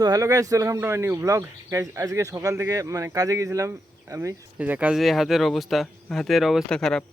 So hello guys welcome to my new blog guys আজকে সকাল থেকে মানে কাজে গেছিলাম আমি। কাজে, হাতের অবস্থা হাতের অবস্থা খারাপ।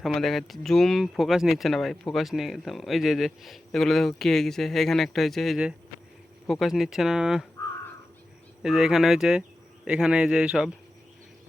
থামা, দেখাচ্ছি। জুম ফোকাস নিচ্ছে না ভাই ফোকাস নিয়ে এই যে যে, এগুলো দেখো কী হয়ে গেছে। এখানে একটা হয়েছে, এই যে ফোকাস নিচ্ছে না। এই যে, এখানে হয়েছে, এখানে এই যে সব।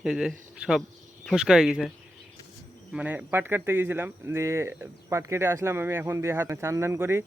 এই যে, সব ফসকা হয়ে গেছে। মানে পাট কাটতে গিয়েছিলাম দিয়ে পাট কেটে আসলাম আমি, এখন দিয়ে হাত চান্দান করি।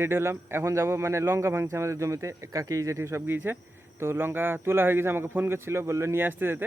রেডি হলাম। এখন যাব মানে লঙ্কা ভাঙছে আমাদের জমিতে, কাকি, জেঠি সব গিয়েছে। তো লঙ্কা তোলা হয়ে গেছে, আমাকে ফোন করছিল, বলল নিয়ে আসতে যেতে।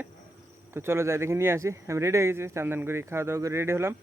তো চলো যাই, দেখি নিয়ে আসি। আমি রেডি হয়ে গেছি চান্দান করি, খাওয়া দাওয়া করে রেডি হলাম।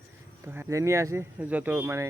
তো হ্যাঁ নিয়ে আসি, যত মানে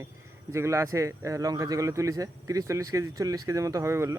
যেগুলো আছে লঙ্কা যেগুলো তুলিছে, তিরিশ, চল্লিশ কেজি, চল্লিশ কেজির মতো হবে বলল।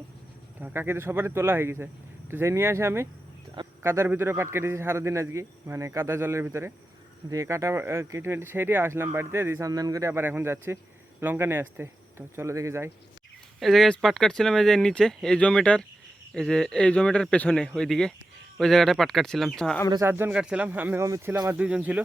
তো কাকি তো সবারই তোলা হয়ে গেছে। তো যে নিয়ে আসি আমি। কাদার ভিতরে পাট কেটেছি সারাদিন আজকে মানে কাদা জলের ভিতরে। দিয়ে কাটা কেটে সেরে আসলাম বাড়িতে, দিয়ে সন্ধান করে আবার এখন যাচ্ছি লঙ্কা নিয়ে আসতে। তো চলো দেখি যাই। এই জায়গায় পাট কাটছিলাম, এই যে নিচে, এই জমিটার, এই যে, এই জমিটার পেছনে, ওইদিকে, ওই জায়গাটায় পাট কাটছিলাম। আমরা চারজন কাটছিলাম, আমি, অমিত ছিলাম আর দুইজন ছিল।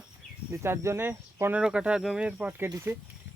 দিয়ে চারজনে পনেরো কাঠা জমির পাট কেটেছি।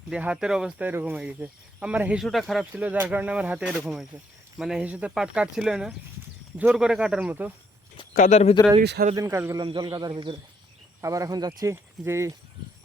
দিয়ে হাতের অবস্থা এরকম হয়ে গেছে। আমার হিসুটা খারাপ ছিল, যার কারণে আমার হাতে এরকম হয়েছে। মানে হিসুতে পাট কাটছিল না, জোর করে কাটার মতো। কাদার ভিতরে আজকে সারাদিন কাজ করলাম, জল কাদার ভিতরে। আবার এখন যাচ্ছি যে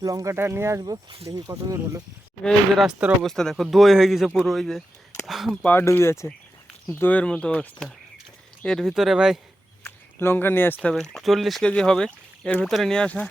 লঙ্কাটা নিয়ে আসব, দেখি কত দূর হলো। এই যে রাস্তার অবস্থা, দেখো, দই হয়ে গেছে পুরো, ওই যে পা ডুবে আছে। দইয়ের মতো অবস্থা। এর ভিতরে ভাই, লঙ্কা নিয়ে আসতে হবে। চল্লিশ কেজি হবে। এর ভিতরে নিয়ে আসা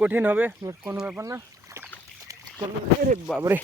কঠিন হবে but কোনো ব্যাপার না। আরে বাবারে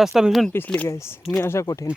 রাস্তা ভীষণ পিছলি গ্যাস নিয়ে আসা কঠিন।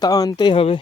তাও আনতেই হবে।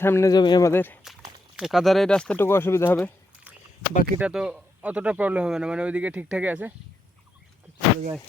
সামনে জমি আমাদের। কাদার এই রাস্তাটুকু অসুবিধা হবে। বাকিটা তো অতটা প্রবলেম হবে না মানে ওইদিকে ঠিকঠাকই আছে। চলো যাই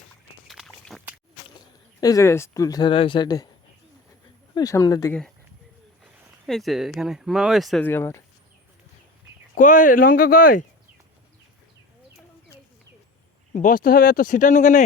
এই যে গাছ ছাড়া ওই সাইডে ওই সামনের দিকে। এই যে এখানে। মাও এসছে আজকে আবার। কই, লঙ্কা কই? বস্তা হবে এত ছিটানো কেন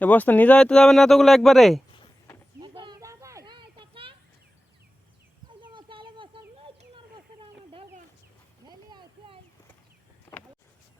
এ বস্তা নিজে হয়তো যাবে না এতগুলো একবারে।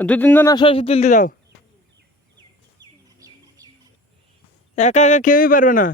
দুই তিনজন আসো, এসে তুলতে যাও। একা একা কেউই পারবে না।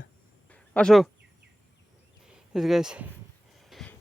আসো।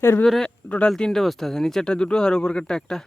এর ভিতরে টোটাল তিনটে বস্তা আছে, নিচেরটা দুটো আর উপর কাটটা একটা।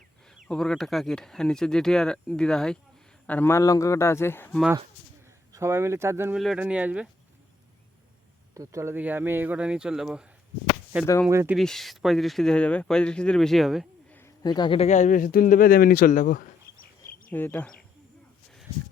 উপর কাটটা কাকির, আর নিচে জেঠি আর দিদা হয় আর মার লঙ্কা কাটা আছে, মা। সবাই মিলে, চারজন মিলে এটা নিয়ে আসবে। তো চলো দেখি, আমি এই কটা নিয়ে চলে যাব। এর তখন করে তিরিশ, পঁয়ত্রিশ কেজি হয়ে যাবে। পঁয়ত্রিশ কেজির বেশি হবে। কাকিটাকে আসবে এসে তুলে দেবে আমি নিয়ে চলে যাব। এটা।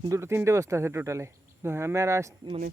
দুটো, তিনটে বস্তা আছে টোটালে আমি আর আস মানে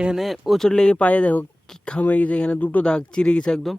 এখানে ওচর লেগে পায়ে দেখো কি খাম গেছে, এখানে দুটো দাগ চিরে গেছে একদম।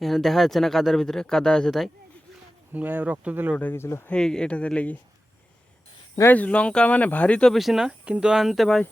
এখানে দেখা যাচ্ছে না কাদার ভিতরে, কাদা আছে তাই। রক্ত তেলে উঠে গেছিল। এই, এটাতে লেগে। গাইজ লঙ্কা মানে ভারী তো বেশি না, কিন্তু আনতে ভাই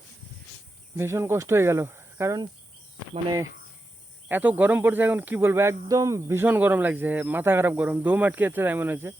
ভীষণ কষ্ট হয়ে গেল। কারণ মানে এত গরম পড়ছে এখন, কি বলব, একদম ভীষণ গরম লাগছে। মাথা খারাপ গরম দম আটকে যাচ্ছে তাই মনে হচ্ছে।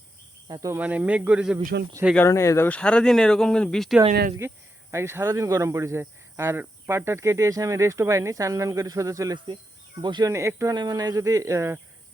এত মানে মেঘ করেছে ভীষণ, সেই কারণে দেখো, সারাদিন এরকম কিন্তু বৃষ্টি হয় না আজকে। আজকে সারাদিন গরম পড়েছে। আর পাট টাট কেটে এসে আমি রেস্টও পাইনি স্নান টান করে সোজা চলে এসেছি। বসেও নি, একটুখানি মানে যদি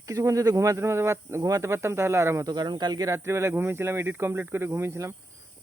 কিছুক্ষণ যদি ঘুমাতে ঘুমাতে ঘুমাতে পারতাম তাহলে আরাম হতো। কারণ কালকে রাত্রিবেলা ঘুমিয়েছিলাম এডিট কমপ্লিট করে ঘুমিয়েছিলাম।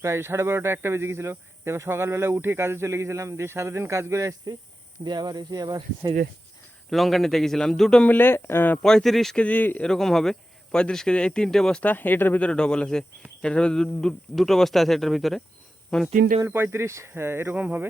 প্রায় সাড়ে বারোটা একটা বেজে গেছিল। এবার সকালবেলা উঠে কাজে চলে গেছিলাম, দিয়ে সারাদিন কাজ করে আসছি। দিয়ে আবার এসে আবার এই যে লঙ্কা নিতে গেছিলাম। দুটো মিলে পঁয়ত্রিশ কেজি এরকম হবে। পঁয়ত্রিশ কেজি, এই তিনটে বস্তা, এটার ভিতরে ডবল আছে। এটার ভিতরে দুটো বস্তা আছে এটার ভিতরে। মানে তিনটে মিলে পঁয়ত্রিশ এরকম হবে।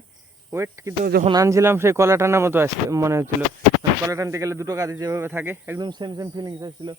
ওয়েট কিন্তু যখন আনছিলাম, সেই কলা টানার মতো আসছে, মনে হচ্ছিল। মানে কলা টানতে গেলে দুটো কাজে যেভাবে থাকে, একদম সেম সেম ফিলিংস আসছিল।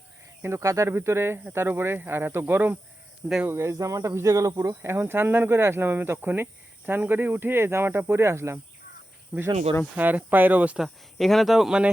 কিন্তু কাদার ভিতরে, তার উপরে, আর এত গরম, দেখো, এই জামাটা ভিজে গেল পুরো। এখন চান দান করে আসলাম আমি তখনই চান করে উঠে এই জামাটা পরে আসলাম। ভীষণ গরম, আর পায়ের অবস্থা। এখানে তাও মানে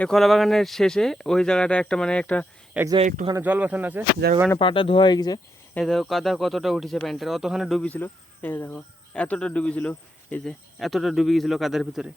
এই কলা বাগানের শেষে ওই জায়গাটা একটা মানে একটা, এক জায়গায় একটুখানি জল বাসান আছে, যার কারণে পাটা ধোয়া হয়ে গেছে। এই দেখো, কাদা কতটা উঠেছে প্যান্টের, অতখানে ডুবিছিল। এই দেখো, এতটা ডুবিছিল, এই যে, এতটা ডুবে গেছিল কাদার ভিতরে।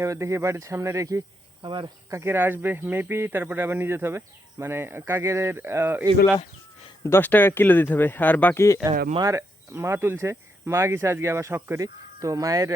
এবার দেখি বাড়ির সামনে রেখি, আবার কাকেরা আসবে, মেপি, তারপরে আবার নিয়ে যেতে হবে। মানে কাকের এগুলা দশ টাকা কিলো দিতে হবে, আর বাকি মার, মা তুলছে, মা গেছে আজকে আবার শখ করি। তো মায়ের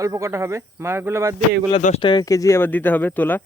অল্প কটা হবে, মাগুলো বাদ দিয়ে এগুলো দশ টাকা কেজি আবার দিতে হবে তোলা।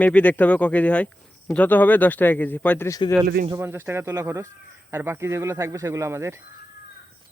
মেপি দেখতে হবে ক কেজি হয়। যত হবে দশ টাকা কেজি। পঁয়ত্রিশ কেজি হলে তিনশো পঞ্চাশ টাকা তোলা খরচ। আর বাকি যেগুলো থাকবে সেগুলো আমাদের।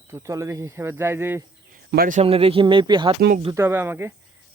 তো চলো দেখি, এবার যাই যে বাড়ির সামনে দেখি মেপি হাত মুখ ধুতে হবে আমাকে।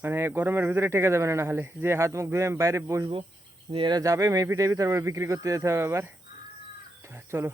মানে গরমের ভিতরে টেকা যাবে না হলে। যে হাত মুখ ধুয়ে আমি বাইরে বসবো, যে এরা যাবে মেপি টেপি, তারপরে বিক্রি করতে যেতে হবে আবার। চলো,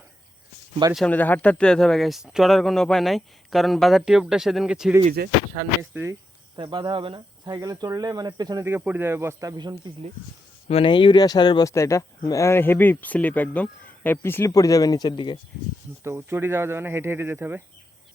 বাড়ির সামনে যে হাঁটতে হাঁটতে যেতে হবে গাইস চড়ার কোনো উপায় নাই। কারণ বাধার টিউবটা সেদিনকে ছিঁড়ে গেছে সামনে স্ত্রী তাই বাধা হবে না। সাইকেলে চড়লে মানে পেছনের দিকে পড়ে যাবে বস্তা, ভীষণ পিছলি। মানে ইউরিয়া সারের বস্তা এটা। হেভি স্লিপ একদম। পিছলি পড়ে যাবে নিচের দিকে। তো চড়ে যাওয়া যাবে না, হেঁটে হেঁটে যেতে হবে।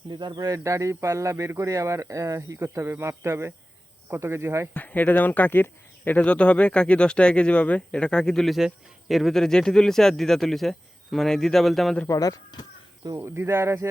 দিয়ে তারপরে দাড়ি পাল্লা বের করে আবার ই করতে হবে, মাপতে হবে, কত কেজি হয়। এটা যেমন কাকির, এটা যত হবে, কাকি দশ টাকা কেজি পাবে। এটা কাকি তুলিছে, এর ভিতরে জেঠি তুলিছে আর দিদা তুলিছে। মানে দিদা বলতে আমাদের পাড়ার। তো দিদা আর আছে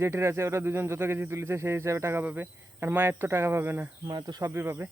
জেঠির আছে, ওরা দুজন যত কেজি তুলেছে সেই হিসাবে টাকা পাবে। আর মায়ের তো টাকা পাবে না, মা তো সবই পাবে।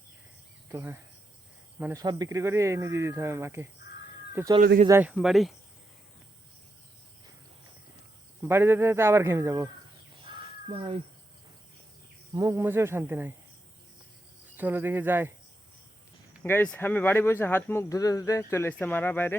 তো হ্যাঁ। মানে সব বিক্রি করে এনে দিয়ে দিতে হবে মাকে। তো চলো দেখি যাই, বাড়ি। বাড়ি যেতে যেতে আবার ঘেমে যাব। ভাই, মুখ মুছেও শান্তি নাই। চলো দেখি যাই। গাইস আমি বাড়ি বসে হাত মুখ ধুতে ধুতে চলে এসছে মারা বাইরে।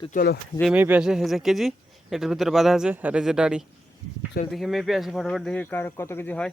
তো চলো, যে মেপে আসে হেসে কেজি, এটার ভিতরে বাধা আছে, আর এই যে দাড়ি। চলো দেখি মেপে আসে, ফটাফট দেখি কার কত কেজি হয়।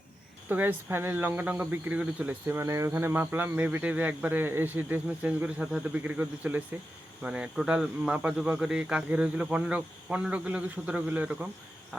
তো গাইস ফাইনালি লঙ্কা টঙ্কা বিক্রি করে চলে এসছে। মানে ওখানে মাপলাম মেপে টেপে একবারে এসে ড্রেস মেস চেঞ্জ করে সাথে সাথে বিক্রি করতে চলে এসছে। মানে টোটাল মাপা জোপা করে কাকের হয়েছিল পনেরো পনেরো কিলো কি সতেরো কিলো এরকম,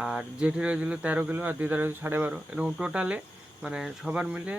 আর জেঠির হয়েছিল তেরো কিলো, আর দিদার হয়েছিল সাড়ে বারো। এরকম টোটালে মানে সবার মিলে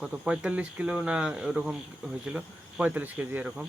কত, পঁয়তাল্লিশ কিলো না এরকম হয়েছিল, পঁয়তাল্লিশ কেজি এরকম,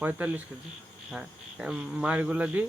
পঁয়তাল্লিশ কেজি হ্যাঁ। মারগুলো দিয়ে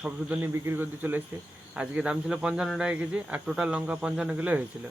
সব শুদ্ধ নিয়ে বিক্রি করতে চলে এসছে। আজকে দাম ছিল পঞ্চান্ন টাকা কেজি, আর টোটাল লঙ্কা পঞ্চান্ন কিলো হয়েছিল।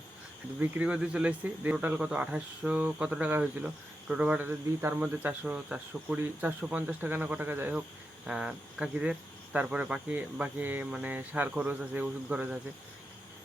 বিক্রি করতে চলে এসেছি। টোটাল কত? আঠাশশো কত টাকা হয়েছিল? টোটো ভাড়াটা দিই, তার মধ্যে চারশো চারশো কুড়ি, চারশো পঞ্চাশ টাকা না ক টাকা, যাই হোক কাকিদের। তারপরে বাকি বাকি মানে সার খরচ আছে, ওষুধ খরচ আছে।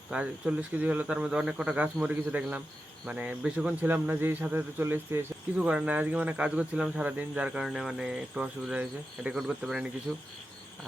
তো আজ চল্লিশ কেজি হলো, তার মধ্যে অনেক কটা গাছ মরে কিছু দেখলাম। মানে বেশিক্ষণ ছিলাম না, যেই সাথে সাথে চলে এসেছি, এসে কিছু করার না আজকে মানে কাজ করছিলাম সারাদিন, যার কারণে মানে একটু অসুবিধা হয়েছে। রেকর্ড করতে পারিনি কিছু।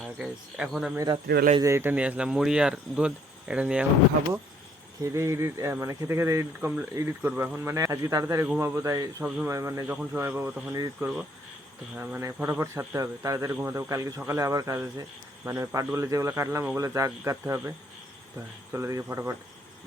আর এখন আমি রাত্রিবেলায় যে এটা নিয়ে আসলাম, মুড়ি আর দুধ, এটা নিয়ে এখন খাব। খেতে এডিট মানে খেতে খেতে এডিট কম এডিট করব এখন। মানে আজকে তাড়াতাড়ি ঘুমাবো তাই সব সময় মানে যখন সময় পাবো তখন এডিট করব। তো হ্যাঁ মানে ফটাফট সারতে হবে তাড়াতাড়ি ঘুমাতে হবে। কালকে সকালে আবার কাজ আছে। মানে পাটগুলো যেগুলো কাটলাম ওগুলো জাগ গাঁথতে হবে। তো হ্যাঁ, চলো দেখি ফটাফট।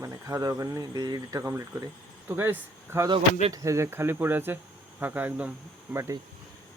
মানে খাওয়া দাওয়া করে নিই দিয়ে এডিটটা কমপ্লিট করি। তো গাইস খাওয়া দাওয়া কমপ্লিট এই যে খালি পড়ে আছে ফাঁকা একদম বাটি।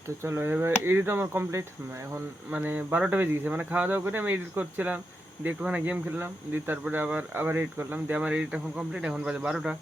তো চলো এবার এডিট আমার কমপ্লিট এখন মানে বারোটা বেজে গেছে। মানে খাওয়া দাওয়া করে আমি এডিট করছিলাম। দিয়ে একটুখানি গেম খেললাম, দিয়ে তারপরে আবার আবার এডিট করলাম, দিয়ে আমার এডিট এখন কমপ্লিট এখন বাজে বারোটা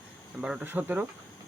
বারোটা সতেরো।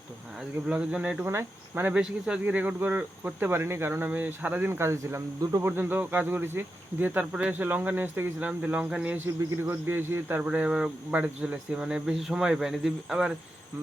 তো হ্যাঁ আজকে ব্লগের জন্য এটুকু নাই মানে বেশি কিছু আজকে রেকর্ড করে, করতে পারিনি, কারণ আমি সারাদিন কাজে ছিলাম। দুটো পর্যন্ত কাজ করেছি, দিয়ে তারপরে এসে লঙ্কা নিয়ে আসতে গেছিলাম, দিয়ে লঙ্কা নিয়ে এসে বিক্রি করে দিয়েছি তারপরে আবার বাড়িতে চলে এসেছি মানে বেশি সময় পাইনি, দিয়ে আবার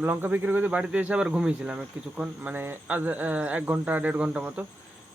লঙ্কা বিক্রি করে বাড়িতে এসে আবার ঘুমিয়েছিলাম কিছুক্ষণ মানে আজ এক ঘণ্টা, দেড় ঘণ্টা মতো।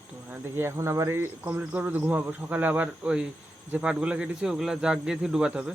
তো হ্যাঁ দেখি এখন আবার এই কমপ্লিট করব, তো ঘুমাবো। সকালে আবার ওই যে পাটগুলো কেটেছি, ওগুলো জাগ গিয়ে দিয়ে ডুবাতে হবে।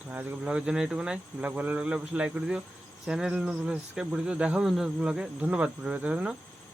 তো আজকে ব্লগের জন্য এইটুকু নাই। ব্লগ ভালো লাগলে অবশ্যই লাইক করে দিও। চ্যানেল নতুন সাবস্ক্রাইব করে দিও। দেখা হবে নতুন ব্লগে ধন্যবাদ পরিবার জন্য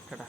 টাটা।